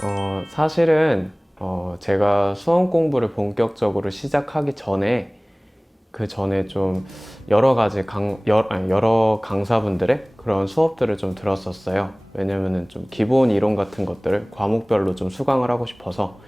어, 사실은 어, 제가 수험 공부를 본격적으로 시작하기 전에 그 전에 좀 여러 가지 강, 여, 아니, 여러 강사분들의 그런 수업들을 좀 들었었어요. 왜냐면은 좀 기본 이론 같은 것들을 과목별로 좀 수강을 하고 싶어서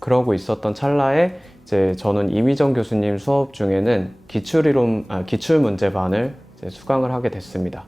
그러고 있었던 찰나에 이제 저는 이미정 교수님 수업 중에는 기출 이론, 아, 기출 문제반을 수강을 하게 됐습니다.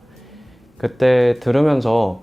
그때 들으면서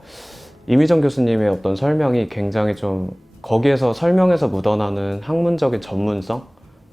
이미정 교수님의 어떤 설명이 굉장히 좀 거기에서 설명에서 묻어나는 학문적인 전문성?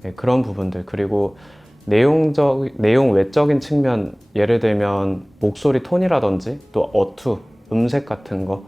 네, 그런 부분들. 그리고 내용적 내용 외적인 측면 예를 들면 목소리 톤이라든지 또 어투 음색 같은 거.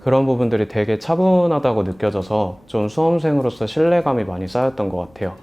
그런 부분들이 되게 차분하다고 느껴져서 좀 수험생으로서 신뢰감이 많이 쌓였던 것 같아요.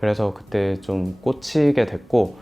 그래서 그때 좀 꽂히게 됐고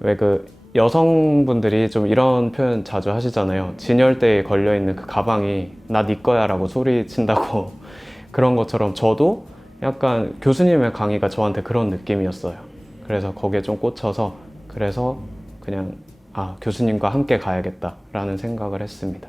왜 그 여성분들이 좀 이런 표현 자주 하시잖아요. 진열대에 걸려 있는 그 가방이 나 네 거야라고 소리친다고 그런 것처럼 저도 약간 교수님의 강의가 저한테 그런 느낌이었어요. 그래서 거기에 좀 꽂혀서 그래서 그냥 아 교수님과 함께 가야겠다라는 생각을 했습니다.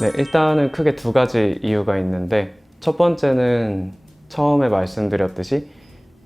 네, 일단은 크게 두 가지 이유가 있는데 첫 번째는 처음에 말씀드렸듯이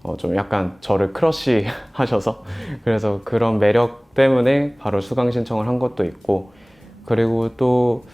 어, 좀 약간 저를 크러쉬 하셔서 그래서 그런 매력 때문에 바로 수강 신청을 한 것도 있고 그리고 또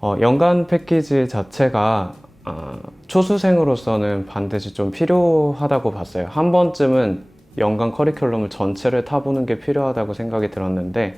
어, 연간 패키지 자체가 아, 초수생으로서는 반드시 좀 필요하다고 봤어요. 한 번쯤은 연간 커리큘럼을 전체를 타보는 게 필요하다고 생각이 들었는데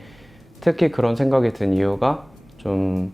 특히 그런 생각이 든 이유가 좀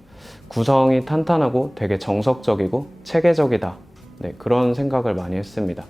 구성이 탄탄하고 되게 정석적이고 체계적이다. 네, 그런 생각을 많이 했습니다.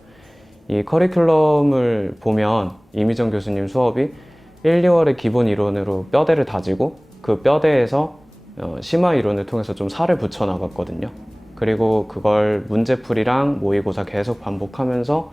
이 커리큘럼을 보면 이미정 교수님 수업이 1, 2월의 기본 이론으로 뼈대를 다지고 그 뼈대에서 어, 심화 이론을 통해서 좀 살을 붙여 나갔거든요. 그리고 그걸 문제풀이랑 모의고사 계속 반복하면서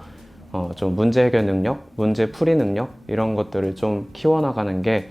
어, 좀 문제 해결 능력, 문제 풀이 능력 이런 것들을 좀 키워나가는 게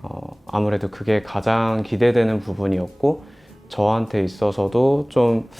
어, 아무래도 그게 가장 기대되는 부분이었고 저한테 있어서도 좀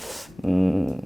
음,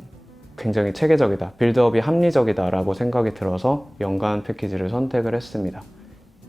굉장히 체계적이다, 빌드업이 합리적이다라고 생각이 들어서 연간 패키지를 선택을 했습니다.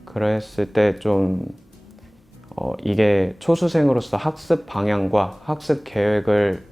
그랬을 때좀 어, 이게 초수생으로서 학습 방향과 학습 계획을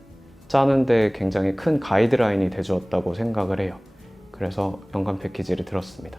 짜는데 굉장히 큰 가이드라인이 돼주었다고 생각을 해요. 그래서 연간 패키지를 들었습니다.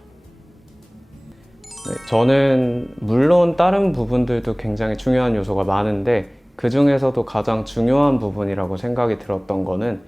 네, 저는 물론 다른 부분들도 굉장히 중요한 요소가 많은데 그 중에서도 가장 중요한 부분이라고 생각이 들었던 거는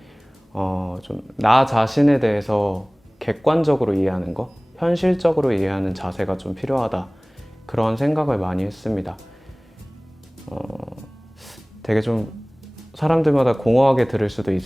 어, 좀 나 자신에 대해서 객관적으로 이해하는 거, 현실적으로 이해하는 자세가 좀 필요하다. 그런 생각을 많이 했습니다. 어, 되게 좀 사람들마다 공허하게 들을 수도 있,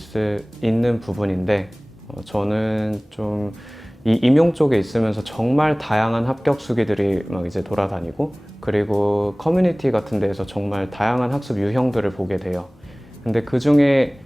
있는 부분인데 어, 저는 좀 이 임용 쪽에 있으면서 정말 다양한 합격 수기들이 막 이제 돌아다니고 그리고 커뮤니티 같은 데에서 정말 다양한 학습 유형들을 보게 돼요. 근데 그 중에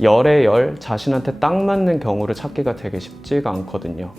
열의 열 자신한테 딱 맞는 경우를 찾기가 되게 쉽지가 않거든요.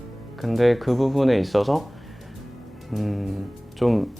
근데 그 부분에 있어서 음, 좀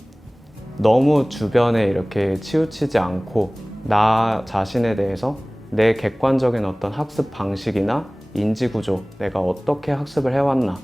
너무 주변에 이렇게 치우치지 않고 나 자신에 대해서 내 객관적인 어떤 학습 방식이나 인지 구조, 내가 어떻게 학습을 해왔나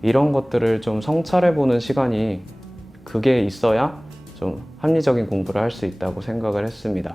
이런 것들을 좀 성찰해 보는 시간이 그게 있어야 좀 합리적인 공부를 할 수 있다고 생각을 했습니다.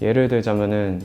예를 들자면은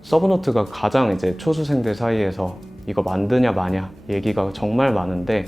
서브노트가 가장 이제 초수생들 사이에서 이거 만드냐 마냐 얘기가 정말 많은데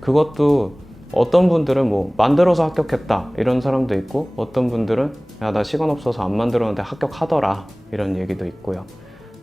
그것도 어떤 분들은 뭐 만들어서 합격했다 이런 사람도 있고 어떤 분들은 야 나 시간 없어서 안 만들었는데 합격하더라 이런 얘기도 있고요.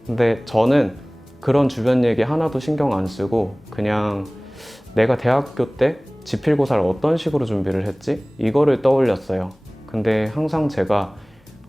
근데 저는 그런 주변 얘기 하나도 신경 안 쓰고 그냥 내가 대학교 때 지필고사를 어떤 식으로 준비를 했지 이거를 떠올렸어요. 근데 항상 제가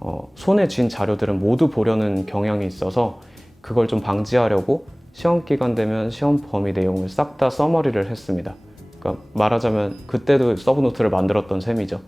어, 손에 쥔 자료들은 모두 보려는 경향이 있어서 그걸 좀 방지하려고 시험 기간 되면 시험 범위 내용을 싹 다 써머리를 했습니다. 그러니까 말하자면 그때도 서브노트를 만들었던 셈이죠.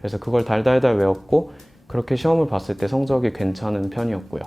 그래서 그걸 달달달 외웠고 그렇게 시험을 봤을 때 성적이 괜찮은 편이었고요.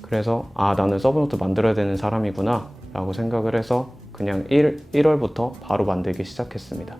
그래서 아 나는 서브노트 만들어야 되는 사람이구나 라고 생각을 해서 그냥 1, 1월부터 바로 만들기 시작했습니다.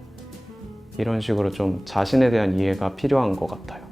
이런 식으로 좀 자신에 대한 이해가 필요한 것 같아요.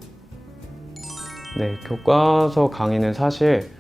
네, 교과서 강의는 사실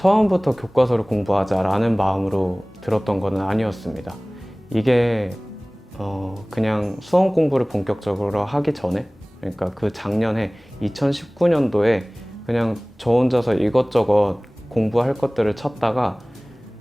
처음부터 교과서를 공부하자라는 마음으로 들었던 것은 아니었습니다. 이게 어, 그냥 수험 공부를 본격적으로 하기 전에 그러니까 그 작년에 2019년도에 그냥 저 혼자서 이것저것 공부할 것들을 찾다가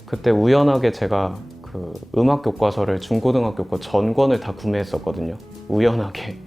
그때 우연하게 제가 그 음악 교과서를 중고등학교 거 전권을 다 구매했었거든요. 우연하게.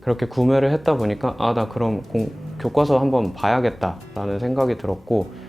그렇게 구매를 했다 보니까 아 나 그럼 공- 교과서 한번 봐야겠다라는 생각이 들었고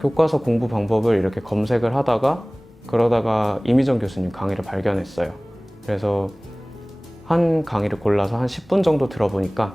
교과서 공부 방법을 이렇게 검색을 하다가 그러다가 이미정 교수님 강의를 발견했어요. 그래서 한 강의를 골라서 한 10분 정도 들어보니까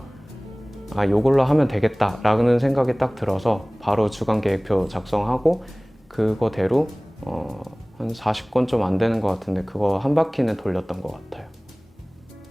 아 요걸로 하면 되겠다라는 생각이 딱 들어서 바로 주간 계획표 작성하고 그거대로 어, 한 40건 좀안 되는 것 같은데 그거 한 바퀴는 돌렸던 것 같아요.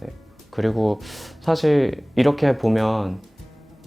네. 그리고 사실 이렇게 보면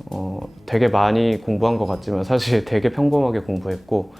어, 되게 많이 공부한 것 같지만 사실 되게 평범하게 공부했고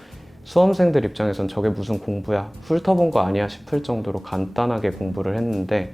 수험생들 입장에선 저게 무슨 공부야 훑어본 거 아니야 싶을 정도로 간단하게 공부를 했는데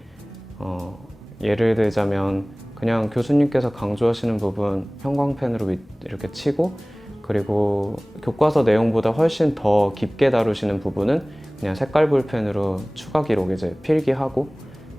어, 예를 들자면 그냥 교수님께서 강조하시는 부분 형광펜으로 위- 이렇게 치고 그리고 교과서 내용보다 훨씬 더 깊게 다루시는 부분은 그냥 색깔 볼펜으로 추가 기록 이제 필기하고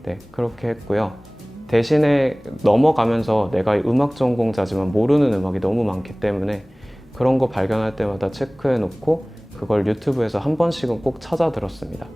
네 그렇게 했고요. 대신에 넘어가면서 내가 음악 전공자지만 모르는 음악이 너무 많기 때문에 그런 거 발견할 때마다 체크해 놓고 그걸 유튜브에서 한 번씩은 꼭 찾아 들었습니다.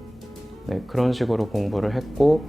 네, 그런 식으로 공부를 했고,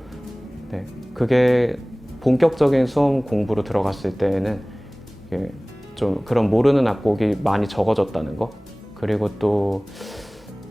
네, 그게 본격적인 수험 공부로 들어갔을 때에는 좀 그런 모르는 악곡이 많이 적어졌다는 거, 그리고 또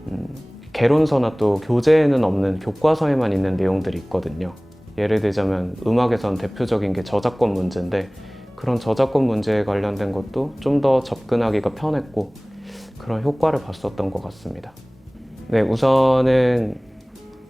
음, 개론서나 또 교재에는 없는 교과서에만 있는 내용들이 있거든요. 예를 들자면 음악에선 대표적인 게 저작권 문제인데 그런 저작권 문제에 관련된 것도 좀 더 접근하기가 편했고 그런 효과를 봤었던 것 같습니다. 네, 우선은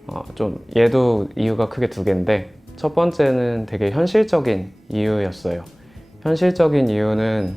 어, 좀 얘도 이유가 크게 두 개인데 첫 번째는 되게 현실적인 이유였어요. 현실적인 이유는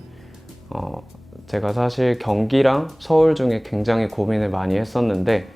어, 제가 사실 경기랑 서울 중에 굉장히 고민을 많이 했었는데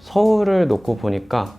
서울을 놓고 보니까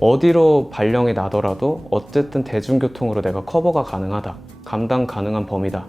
어디로 발령이 나더라도 어쨌든 대중교통으로 내가 커버가 가능하다. 감당 가능한 범위다.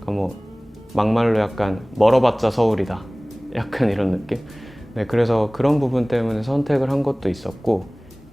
그러니까 뭐 막말로 약간 멀어봤자 서울이다. 약간 이런 느낌. 네, 그래서 그런 부분 때문에 선택을 한 것도 있었고,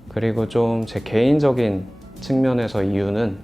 그리고 좀 제 개인적인 측면에서 이유는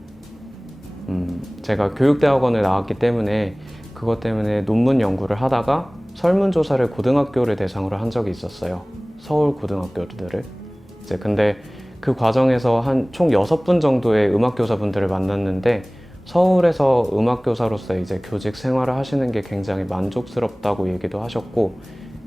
음, 제가 교육대학원을 나왔기 때문에 그것 때문에 논문 연구를 하다가 설문조사를 고등학교를 대상으로 한 적이 있었어요. 서울 고등학교들을. 이제 근데 그 과정에서 한 총 여섯 분 정도의 음악교사분들을 만났는데 서울에서 음악교사로서 이제 교직 생활을 하시는 게 굉장히 만족스럽다고 얘기도 하셨고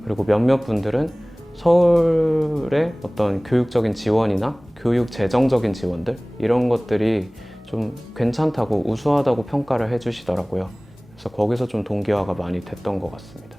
그리고 몇몇 분들은 서울의 어떤 교육적인 지원이나 교육 재정적인 지원들 이런 것들이 좀 괜찮다고 우수하다고 평가를 해주시더라고요. 그래서 거기서 좀 동기화가 많이 됐던 것 같습니다.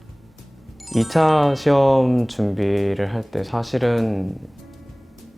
2차 시험 준비를 할 때 사실은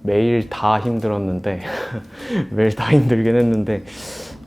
매일 다 힘들었는데 매일 다 힘들긴 했는데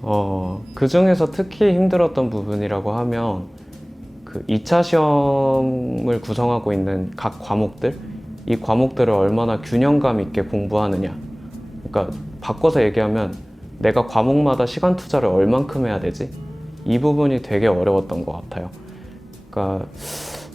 어, 그 중에서 특히 힘들었던 부분이라고 하면 그 2차 시험을 구성하고 있는 각 과목들 이 과목들을 얼마나 균형감 있게 공부하느냐. 그러니까 바꿔서 얘기하면 내가 과목마다 시간 투자를 얼만큼 해야 되지? 이 부분이 되게 어려웠던 것 같아요. 그러니까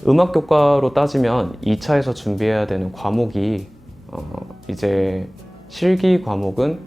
음악 교과로 따지면 2차에서 준비해야 되는 과목이 어, 이제 실기 과목은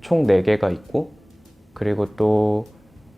총 4개가 있고 그리고 또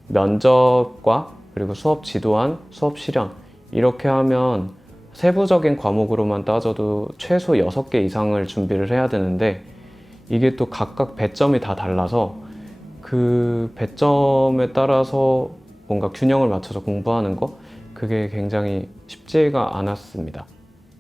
면접과 그리고 수업 지도안, 수업 실현 이렇게 하면 세부적인 과목으로만 따져도 최소 6개 이상을 준비를 해야 되는데 이게 또 각각 배점이 다 달라서 그 배점에 따라서 뭔가 균형을 맞춰서 공부하는 거 그게 굉장히 쉽지가 않았습니다.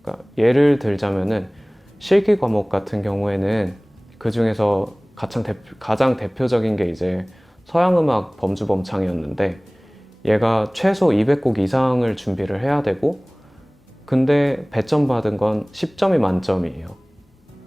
그러니까 예를 들자면은 실기 과목 같은 경우에는 그 중에서 가장, 대표, 가장 대표적인 게 이제 서양음악 범주범창이었는데 얘가 최소 200곡 이상을 준비를 해야 되고 근데 배점 받은 건 10점이 만점이에요.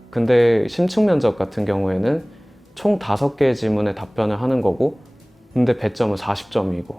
근데 심층 면접 같은 경우에는 총 5개의 질문에 답변을 하는 거고 근데 배점은 40점이고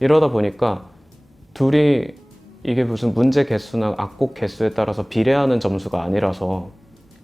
이러다 보니까 둘이 이게 무슨 문제 개수나 악곡 개수에 따라서 비례하는 점수가 아니라서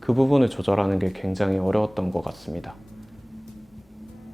그 부분을 조절하는 게 굉장히 어려웠던 것 같습니다.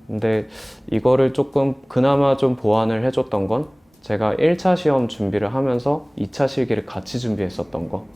근데 이거를 조금 그나마 좀 보완을 해줬던 건 제가 1차 시험 준비를 하면서 2차 실기를 같이 준비했었던 거.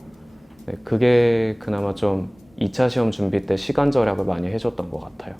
네, 그게 그나마 좀 2차 시험 준비 때 시간 절약을 많이 해줬던 것 같아요.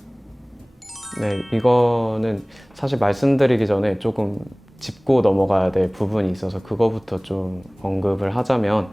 네, 이거는 사실 말씀드리기 전에 조금 짚고 넘어가야 될 부분이 있어서 그거부터 좀 언급을 하자면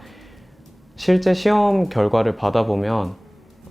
실제 시험 결과를 받아보면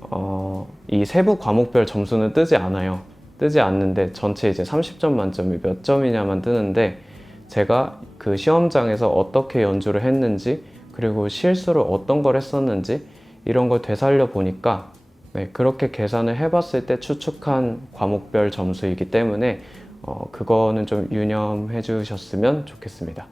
어, 이 세부 과목별 점수는 뜨지 않아요. 뜨지 않는데 전체 이제 30점 만점이 몇 점이냐만 뜨는데 제가 그 시험장에서 어떻게 연주를 했는지 그리고 실수를 어떤 걸 했었는지 이런 걸 되살려 보니까 네, 그렇게 계산을 해봤을 때 추측한 과목별 점수이기 때문에 어, 그거는 좀 유념해 주셨으면 좋겠습니다.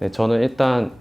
네, 저는 일단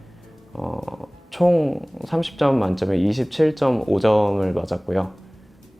어, 총 30점 만점에 27.5점을 맞았고요.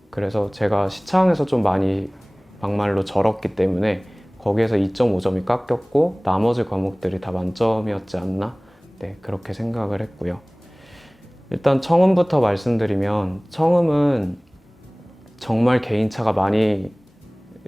그래서 제가 시창에서 좀 많이 막말로 절었기 때문에 거기에서 2.5점이 깎였고 나머지 과목들이 다 만점이었지 않나? 네, 그렇게 생각을 했고요. 일단 청음부터 말씀드리면 청음은 정말 개인차가 많이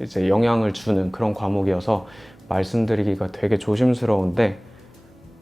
이제 영향을 주는 그런 과목이어서 말씀드리기가 되게 조심스러운데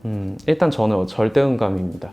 음, 일단 저는 절대음감입니다.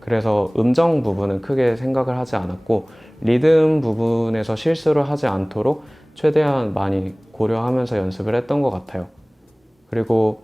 그래서 음정 부분은 크게 생각을 하지 않았고 리듬 부분에서 실수를 하지 않도록 최대한 많이 고려하면서 연습을 했던 것 같아요. 그리고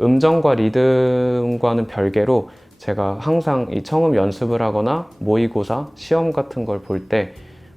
음정과 리듬과는 별개로 제가 항상 이 청음 연습을 하거나 모의고사, 시험 같은 걸 볼 때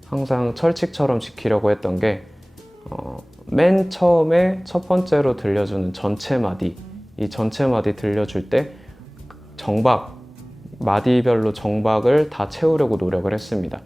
항상 철칙처럼 지키려고 했던 게 어, 맨 처음에 첫 번째로 들려주는 전체 마디 이 전체 마디 들려줄 때 정박 마디별로 정박을 다 채우려고 노력을 했습니다.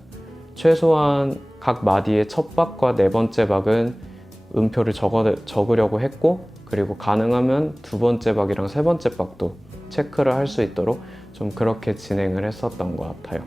최소한 각 마디의 첫 박과 네 번째 박은 음표를 적어, 적으려고 했고 그리고 가능하면 두 번째 박이랑 세 번째 박도 체크를 할 수 있도록 좀 그렇게 진행을 했었던 것 같아요.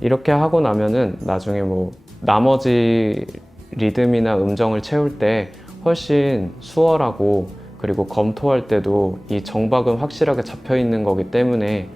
이렇게 하고 나면은 나중에 뭐 나머지 리듬이나 음정을 채울 때 훨씬 수월하고 그리고 검토할 때도 이 정박은 확실하게 잡혀 있는 거기 때문에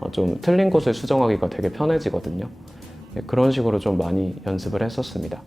어, 좀 틀린 곳을 수정하기가 되게 편해지거든요. 네, 그런 식으로 좀 많이 연습을 했었습니다.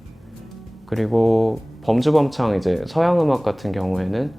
그리고 범주범창 이제 서양 음악 같은 경우에는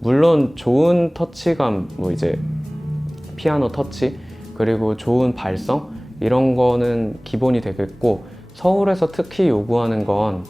물론 좋은 터치감 뭐 이제 피아노 터치 그리고 좋은 발성 이런 거는 기본이 되겠고 서울에서 특히 요구하는 건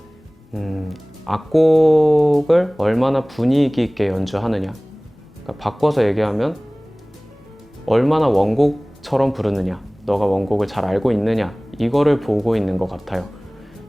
음, 악곡을 얼마나 분위기 있게 연주하느냐 그러니까 바꿔서 얘기하면 얼마나 원곡처럼 부르느냐 너가 원곡을 잘 알고 있느냐 이거를 보고 있는 것 같아요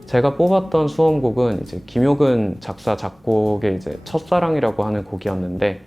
제가 뽑았던 수험곡은 이제 김효근 작사 작곡의 이제 첫사랑이라고 하는 곡이었는데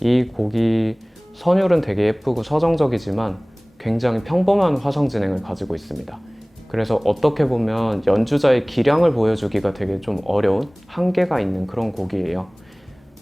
이 곡이 선율은 되게 예쁘고 서정적이지만 굉장히 평범한 화성 진행을 가지고 있습니다. 그래서 어떻게 보면 연주자의 기량을 보여주기가 되게 좀 어려운 한계가 있는 그런 곡이에요.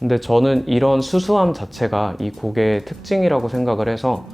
근데 저는 이런 수수함 자체가 이 곡의 특징이라고 생각을 해서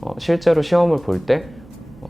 어, 실제로 시험을 볼때 어,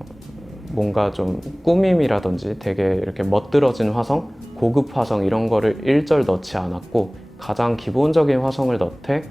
뭔가 좀 꾸밈이라든지 되게 이렇게 멋들어진 화성, 고급 화성 이런 거를 일절 넣지 않았고 가장 기본적인 화성을 넣되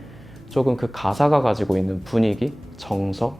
조금 그 가사가 가지고 있는 분위기, 정서,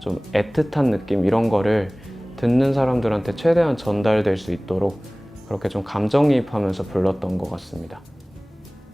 좀 애틋한 느낌 이런 거를 듣는 사람들한테 최대한 전달될 수 있도록 그렇게 좀 감정이입하면서 불렀던 것 같습니다.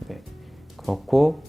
네. 그렇고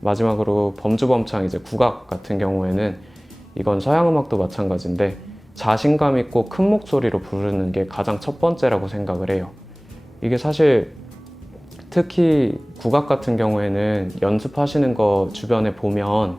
마지막으로 범주범창 이제 국악 같은 경우에는 이건 서양 음악도 마찬가지인데 자신감 있고 큰 목소리로 부르는 게 가장 첫 번째라고 생각을 해요. 이게 사실 특히 국악 같은 경우에는 연습하시는 거 주변에 보면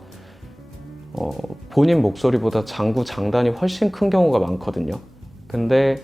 어, 본인 목소리보다 장구 장단이 훨씬 큰 경우가 많거든요. 근데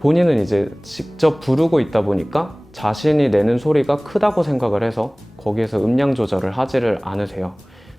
본인은 이제 직접 부르고 있다 보니까 자신이 내는 소리가 크다고 생각을 해서 거기에서 음량 조절을 하지를 않으세요.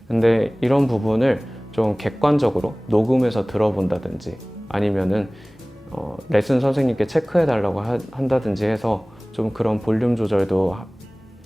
근데 이런 부분을 좀 객관적으로 녹음해서 들어본다든지 아니면은 어, 레슨 선생님께 체크해 달라고 한다든지 해서 좀 그런 볼륨 조절도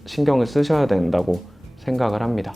신경을 쓰셔야 된다고 생각을 합니다.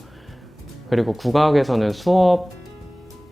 그리고 국악에서는 수업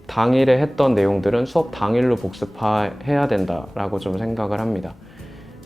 당일에 했던 내용들은 수업 당일로 복습해야 된다라고 좀 생각을 합니다.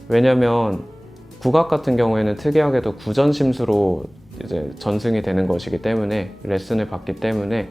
왜냐면 국악 같은 경우에는 특이하게도 구전 심수로 이제 전승이 되는 것이기 때문에 레슨을 받기 때문에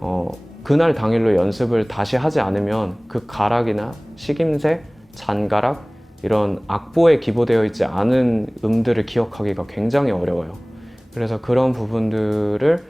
어, 그날 당일로 연습을 다시 하지 않으면 그 가락이나 식임새, 잔가락 이런 악보에 기보되어 있지 않은 음들을 기억하기가 굉장히 어려워요. 그래서 그런 부분들을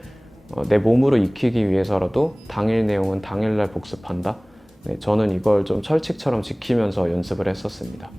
어, 내 몸으로 익히기 위해서라도 당일 내용은 당일날 복습한다. 네, 저는 이걸 좀 철칙처럼 지키면서 연습을 했었습니다.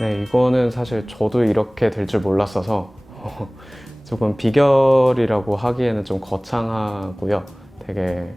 네, 이거는 사실 저도 이렇게 될 줄 몰랐어서 조금 비결이라고 하기에는 좀 거창하고요. 되게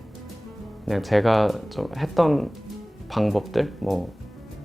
그냥 제가 좀 했던 방법들, 뭐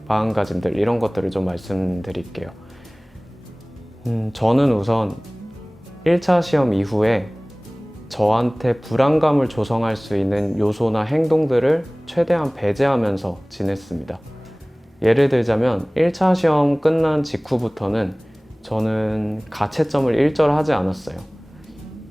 마음가짐들 이런 것들을 좀 말씀드릴게요. 음, 저는 우선 1차 시험 이후에 저한테 불안감을 조성할 수 있는 요소나 행동들을 최대한 배제하면서 지냈습니다. 예를 들자면 1차 시험 끝난 직후부터는 저는 가채점을 일절하지 않았어요.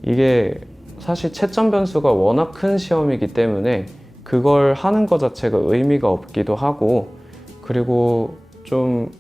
이게 사실 채점 변수가 워낙 큰 시험이기 때문에 그걸 하는 것 자체가 의미가 없기도 하고 그리고 좀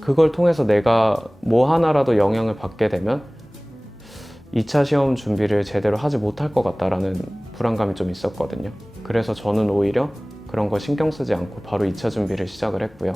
그걸 통해서 내가 뭐 하나라도 영향을 받게 되면 2차 시험 준비를 제대로 하지 못할 것 같다라는 불안감이 좀 있었거든요. 그래서 저는 오히려 그런 거 신경 쓰지 않고 바로 2차 준비를 시작을 했고요.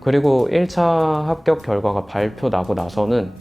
그리고 1차 합격 결과가 발표 나고 나서는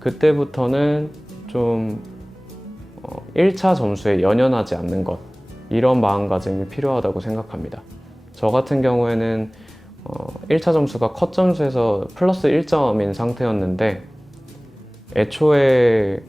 그때부터는 좀 어, 1차 점수에 연연하지 않는 것 이런 마음가짐이 필요하다고 생각합니다. 저 같은 경우에는 어, 1차 점수가 컷 점수에서 플러스 1점인 상태였는데 애초에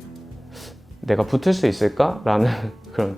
내가 붙을 수 있을까라는 그런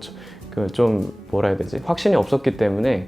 그 좀 뭐라 해야 되지 확신이 없었기 때문에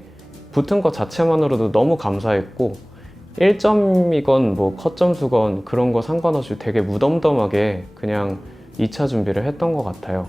붙은 것 자체만으로도 너무 감사했고 1점이건 뭐 컷 점수건 그런 거 상관없이 되게 무덤덤하게 그냥 2차 준비를 했던 것 같아요.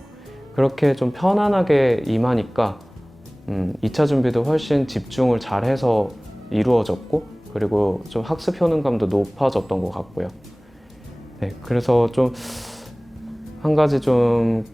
그렇게 좀 편안하게 임하니까 음, 2차 준비도 훨씬 집중을 잘 해서 이루어졌고 그리고 좀 학습 효능감도 높아졌던 것 같고요. 네, 그래서 좀 한 가지 좀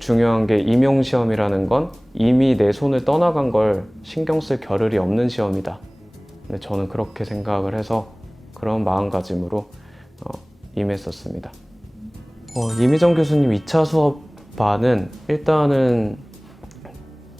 중요한 게 임용 시험이라는 건 이미 내 손을 떠나간 걸 신경 쓸 겨를이 없는 시험이다. 네, 저는 그렇게 생각을 해서 그런 마음가짐으로 어, 임했었습니다. 어, 이미정 교수님 2차 수업 반은 일단은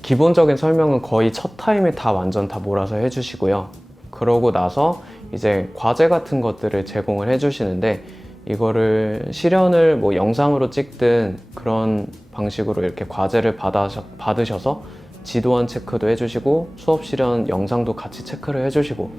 기본적인 설명은 거의 첫 타임에 다 완전 다 몰아서 해주시고요. 그러고 나서 이제 과제 같은 것들을 제공을 해주시는데 이거를 실현을 뭐 영상으로 찍든 그런 방식으로 이렇게 과제를 받아서, 받으셔서 지도안 체크도 해주시고 수업 실현 영상도 같이 체크를 해주시고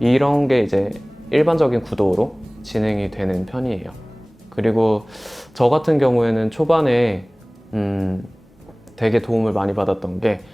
이런 게 이제 일반적인 구도로 진행이 되는 편이에요. 그리고 저 같은 경우에는 초반에 음, 되게 도움을 많이 받았던 게 어,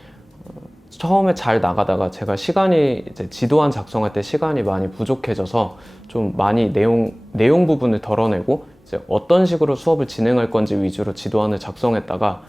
처음에 잘 나가다가 제가 시간이 이제 지도안 작성할 때 시간이 많이 부족해져서 좀 많이 내용 내용 부분을 덜어내고 이제 어떤 식으로 수업을 진행할 건지 위주로 지도안을 작성했다가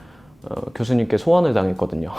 어, 교수님께 소환을 당했거든요.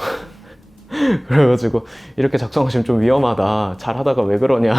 그래가지고 이렇게 작성하시면 좀 위험하다. 잘하다가 왜 그러냐.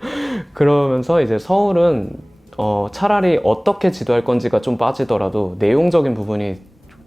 그러면서 이제 서울은 어, 차라리 어떻게 지도할 건지가 좀 빠지더라도 내용적인 부분이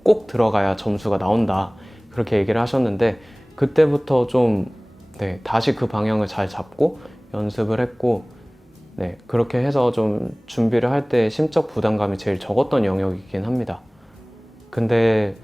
꼭 들어가야 점수가 나온다. 그렇게 얘기를 하셨는데 그때부터 좀 네, 다시 그 방향을 잘 잡고 연습을 했고 네, 그렇게 해서 좀 준비를 할 때 심적 부담감이 제일 적었던 영역이긴 합니다. 근데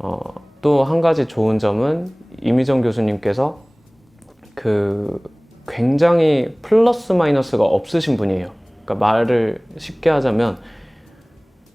어, 또 한 가지 좋은 점은 이미정 교수님께서 그 굉장히 플러스 마이너스가 없으신 분이에요. 그러니까 말을 쉽게 하자면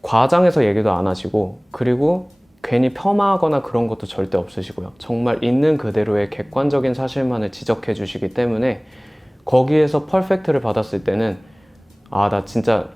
과장해서 얘기도 안 하시고 그리고 괜히 폄하하거나 그런 것도 절대 없으시고요. 정말 있는 그대로의 객관적인 사실만을 지적해 주시기 때문에 거기에서 퍼펙트를 받았을 때는 아, 나 진짜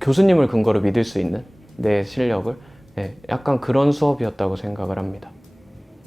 교수님을 근거로 믿을 수 있는 내 실력을 네, 약간 그런 수업이었다고 생각을 합니다.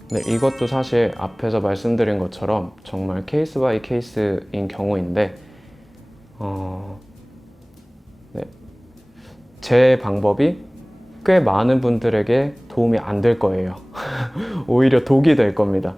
네, 이것도 사실 앞에서 말씀드린 것처럼 정말 케이스 바이 케이스인 경우인데 어, 네, 제 방법이 꽤 많은 분들에게 도움이 안 될 거예요. 오히려 독이 될 겁니다.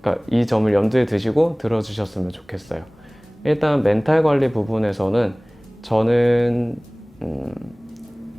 그러니까 이 점을 염두에 두시고 들어주셨으면 좋겠어요. 일단 멘탈 관리 부분에서는 저는 음,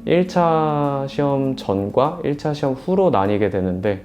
1차 시험 전과 1차 시험 후로 나뉘게 되는데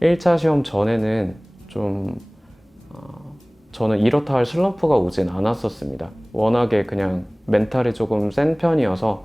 1차 시험 전에는 좀 어, 저는 이렇다 할 슬럼프가 오진 않았었습니다. 워낙에 그냥 멘탈이 조금 센 편이어서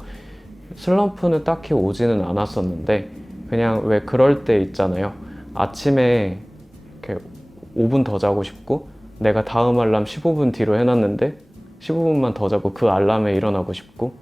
슬럼프는 딱히 오지는 않았었는데 그냥 왜 그럴 때 있잖아요. 아침에 이렇게 5분 더 자고 싶고 내가 다음 알람 15분 뒤로 해놨는데 15분만 더 자고 그 알람에 일어나고 싶고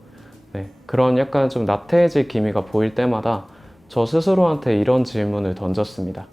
네, 그런 약간 좀 나태해질 기미가 보일 때마다 저 스스로한테 이런 질문을 던졌습니다.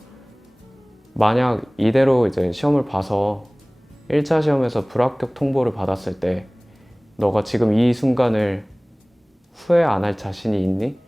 만약 이대로 이제 시험을 봐서 1차 시험에서 불합격 통보를 받았을 때 너가 지금 이 순간을 후회 안 할 자신이 있니?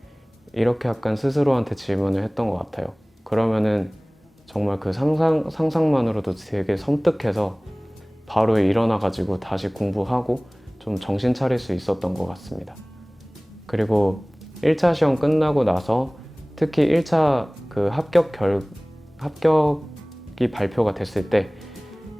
이렇게 약간 스스로한테 질문을 했던 것 같아요. 그러면은 정말 그 상상, 상상만으로도 되게 섬뜩해서 바로 일어나가지고 다시 공부하고 좀 정신 차릴 수 있었던 것 같습니다. 그리고 1차 시험 끝나고 나서 특히 1차 그 합격 결, 합격이 발표가 됐을 때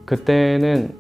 그때는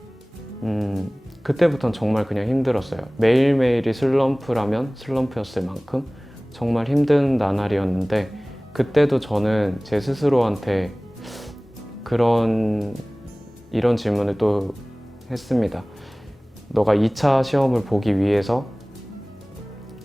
음, 그때부터는 정말 그냥 힘들었어요. 매일매일이 슬럼프라면 슬럼프였을 만큼 정말 힘든 나날이었는데 그때도 저는 제 스스로한테 그런 이런 질문을 또 했습니다. 너가 2차 시험을 보기 위해서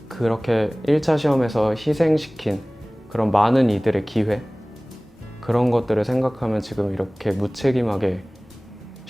그렇게 1차 시험에서 희생시킨 그런 많은 이들의 기회 그런 것들을 생각하면 지금 이렇게 무책임하게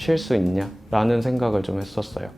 쉴 수 있냐? 라는 생각을 좀 했었어요.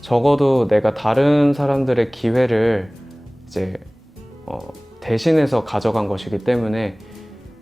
적어도 내가 다른 사람들의 기회를 이제 어, 대신해서 가져간 것이기 때문에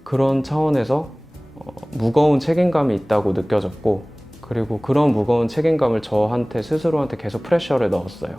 그런 차원에서 어, 무거운 책임감이 있다고 느껴졌고 그리고 그런 무거운 책임감을 저한테 스스로한테 계속 프레셔를 넣었어요.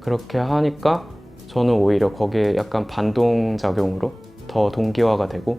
그렇게 하니까 저는 오히려 거기에 약간 반동작용으로 더 동기화가 되고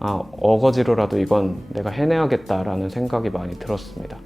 아 어거지로라도 이건 내가 해내야겠다라는 생각이 많이 들었습니다.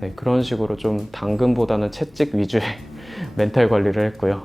네, 그런 식으로 좀 당근보다는 채찍 위주의 멘탈 관리를 했고요.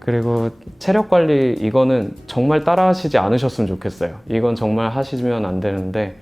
그리고 체력 관리 이거는 정말 따라 하시지 않으셨으면 좋겠어요. 이건 정말 하시면 안 되는데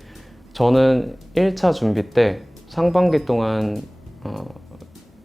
저는 1차 준비 때 상반기 동안 어,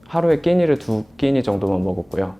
하루에 끼니를 두 끼니 정도만 먹었고요.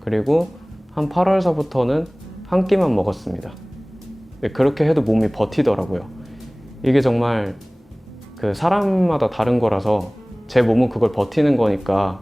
그리고 한 8월서부터는 한 끼만 먹었습니다. 네, 그렇게 해도 몸이 버티더라고요. 이게 정말 그 사람마다 다른 거라서 제 몸은 그걸 버티는 거니까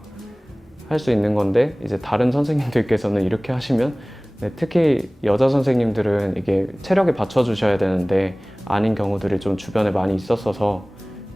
할 수 있는 건데 이제 다른 선생님들께서는 이렇게 하시면 네, 특히 여자 선생님들은 이게 체력에 받쳐주셔야 되는데 아닌 경우들이 좀 주변에 많이 있었어서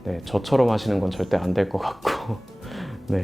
네, 저처럼 하시는 건 절대 안 될 것 같고 네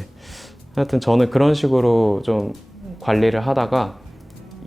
하여튼 저는 그런 식으로 좀 관리를 하다가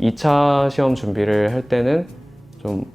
2차 시험 준비를 할 때는 좀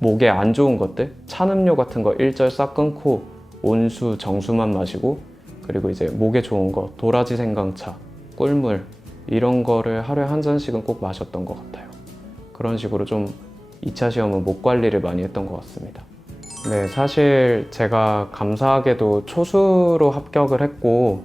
목에 안 좋은 것들? 찬 음료 같은 거 일절 싹 끊고 온수 정수만 마시고 그리고 이제 목에 좋은 거 도라지 생강차 꿀물 이런 거를 하루에 한 잔씩은 꼭 마셨던 것 같아요. 그런 식으로 좀 2차 시험은 목 관리를 많이 했던 것 같습니다. 네 사실 제가 감사하게도 초수로 합격을 했고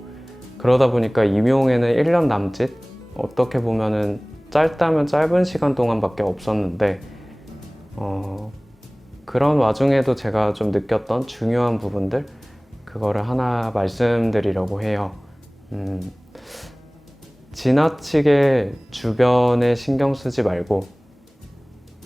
그러다 보니까 임용에는 1년 남짓 어떻게 보면은 짧다면 짧은 시간 동안밖에 없었는데 어, 그런 와중에도 제가 좀 느꼈던 중요한 부분들 그거를 하나 말씀드리려고 해요. 음, 지나치게 주변에 신경 쓰지 말고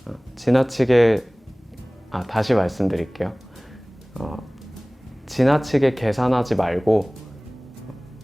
어, 지나치게 아 다시 말씀드릴게요. 어, 지나치게 계산하지 말고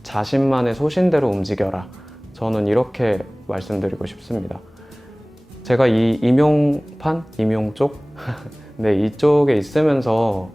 자신만의 소신대로 움직여라. 저는 이렇게 말씀드리고 싶습니다. 제가 이 임용판, 임용 쪽, 네 이쪽에 있으면서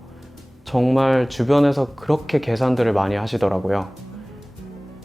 정말 주변에서 그렇게 계산들을 많이 하시더라고요.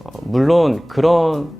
어, 물론 그런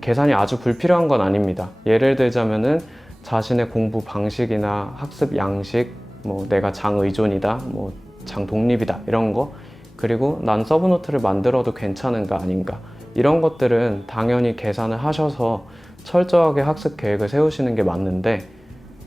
계산이 아주 불필요한 건 아닙니다. 예를 들자면은 자신의 공부 방식이나 학습 양식, 뭐 내가 장 의존이다, 뭐 장 독립이다 이런 거 그리고 난 서브노트를 만들어도 괜찮은가 아닌가 이런 것들은 당연히 계산을 하셔서 철저하게 학습 계획을 세우시는 게 맞는데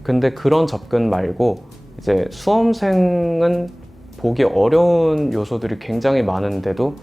근데 그런 접근 말고 이제 수험생은 보기 어려운 요소들이 굉장히 많은데도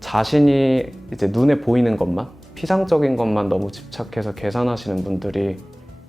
자신이 이제 눈에 보이는 것만 피상적인 것만 너무 집착해서 계산하시는 분들이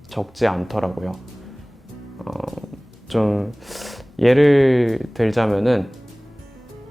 적지 않더라고요. 어, 좀 예를 들자면은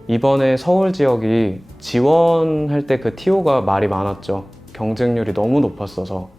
이번에 서울 지역이 지원할 때 그 TO가 말이 많았죠. 경쟁률이 너무 높았어서.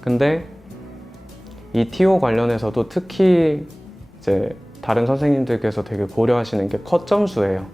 근데 이 TO 관련해서도 특히 이제 다른 선생님들께서 되게 고려하시는 게 컷 점수예요.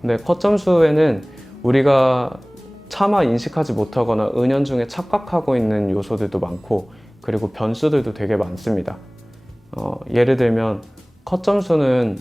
근데 컷 점수에는 우리가 차마 인식하지 못하거나 은연중에 착각하고 있는 요소들도 많고 그리고 변수들도 되게 많습니다. 어, 예를 들면 컷 점수는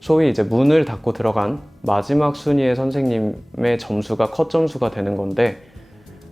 소위 이제 문을 닫고 들어간 마지막 순위의 선생님의 점수가 컷 점수가 되는 건데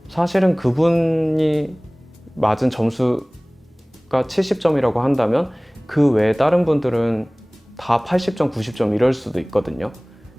사실은 그분이 맞은 점수가 70점이라고 한다면 그 외에 다른 분들은 다 80점, 90점 이럴 수도 있거든요.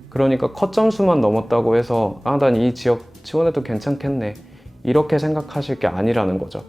그러니까 컷 점수만 넘었다고 해서 아, 난 이 지역 지원해도 괜찮겠네. 이렇게 생각하실 게 아니라는 거죠.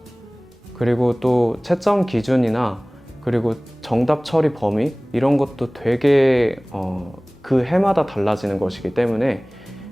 그리고 또 채점 기준이나 그리고 정답 처리 범위 이런 것도 되게 어, 그 해마다 달라지는 것이기 때문에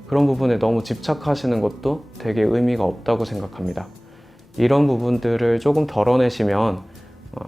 그런 부분에 너무 집착하시는 것도 되게 의미가 없다고 생각합니다. 이런 부분들을 조금 덜어내시면 어,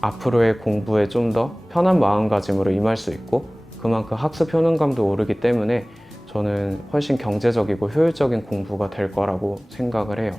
앞으로의 공부에 좀 더 편한 마음가짐으로 임할 수 있고 그만큼 학습 효능감도 오르기 때문에 저는 훨씬 경제적이고 효율적인 공부가 될 거라고 생각을 해요.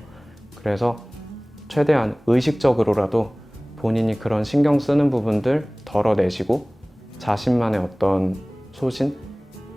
그래서 최대한 의식적으로라도 본인이 그런 신경 쓰는 부분들 덜어내시고 자신만의 어떤 소신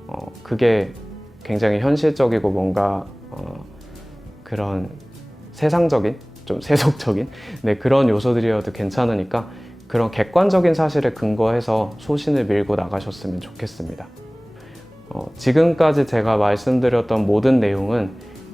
어, 그게 굉장히 현실적이고 뭔가 어, 그런 세상적인 좀 세속적인 네 그런 요소들이어도 괜찮으니까 그런 객관적인 사실에 근거해서 소신을 밀고 나가셨으면 좋겠습니다. 어, 지금까지 제가 말씀드렸던 모든 내용은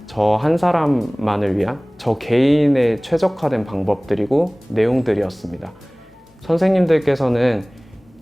저 한 사람만을 위한 저 개인의 최적화된 방법들이고 내용들이었습니다. 선생님들께서는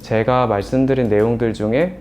제가 말씀드린 내용들 중에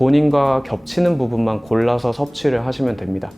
본인과 겹치는 부분만 골라서 섭취를 하시면 됩니다.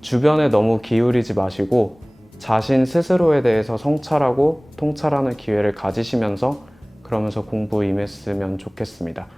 주변에 너무 기울이지 마시고 자신 스스로에 대해서 성찰하고 통찰하는 기회를 가지시면서 그러면서 공부에 임했으면 좋겠습니다.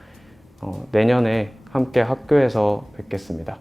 어, 내년에 함께 학교에서 뵙겠습니다.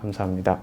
감사합니다.